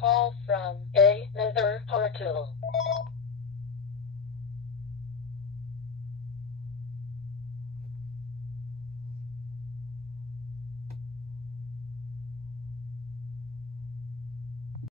Call from a nether portal.